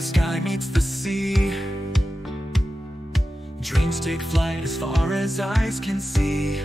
the sky meets the sea. Dreams take flight as far as eyes can see.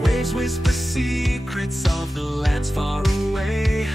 Waves whisper secrets of the lands far away.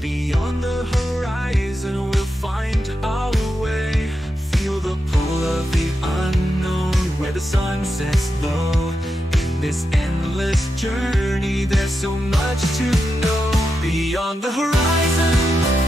Beyond the horizon, we'll find our way. Feel the pull of the unknown where the sun sets low. In this endless journey, there's so much to know. Beyond the horizon,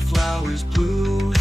wildflowers bloom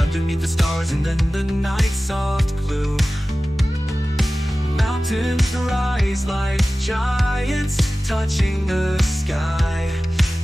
Underneath the stars and then the night's soft gloom Mountains rise like giants touching the sky.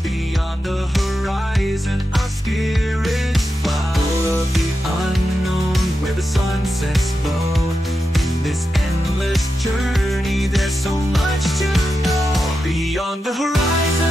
Beyond the horizon our spirits fly Full of the unknown where the sun sets low In this endless journey there's so much to know. Beyond the horizon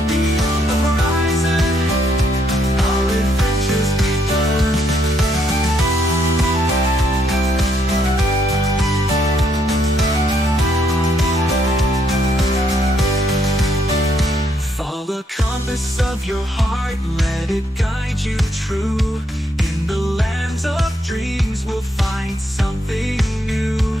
Follow the compass of your heart, let it guide you true. In the lands of dreams, we'll find something new.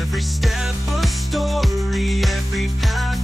Every step a story, every path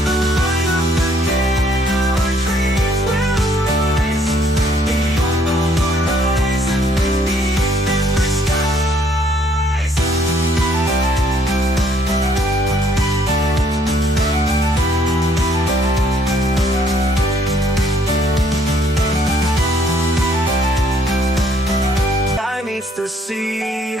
Sky the sea.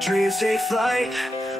Dreams take flight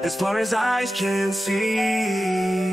as far as eyes can see.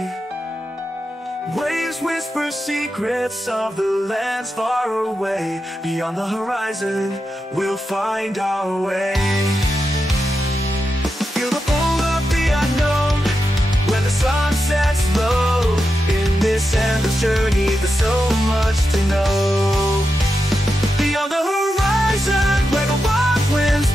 Waves whisper secrets of the lands far away. Beyond the horizon, we'll find our way. Feel the pull of the unknown when the sun sets low. In this endless journey,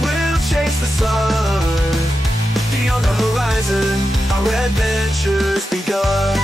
we'll chase the sun. Beyond the horizon, our adventures begun.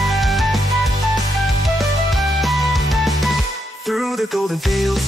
Through the golden fields,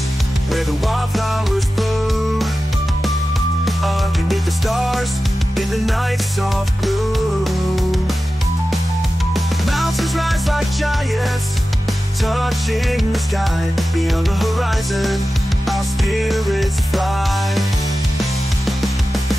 where the wildflowers bloom. Underneath the stars, in the night's soft gloom. Mountains rise like giants, touching the sky. Beyond the horizon, our spirits fly.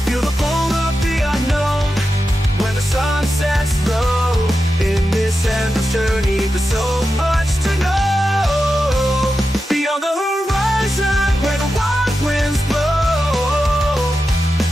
Feel the pull of the unknown when the sun sets low. In this endless journey, there's so much to know. Beyond the horizon, where the wild winds blow,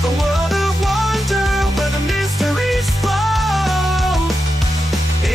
a world of wonder where the mysteries flow.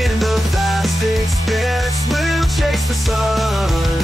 In the vast expanse, we'll chase the sun.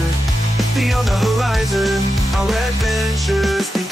Beyond the horizon, our adventures.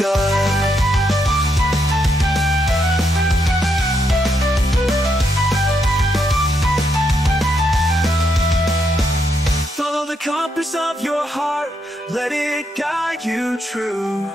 compass of your heart, let it guide you true.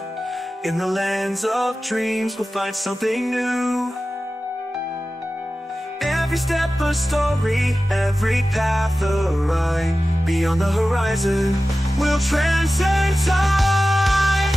In the lands of dreams, we'll find something new. Every step a story, every path a rhyme. Beyond the horizon, we'll transcend time.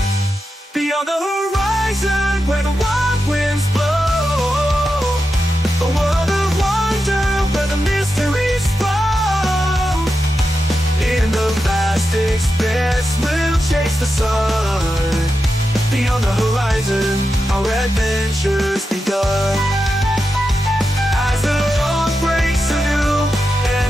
Beyond the horizon, where the wild winds blow.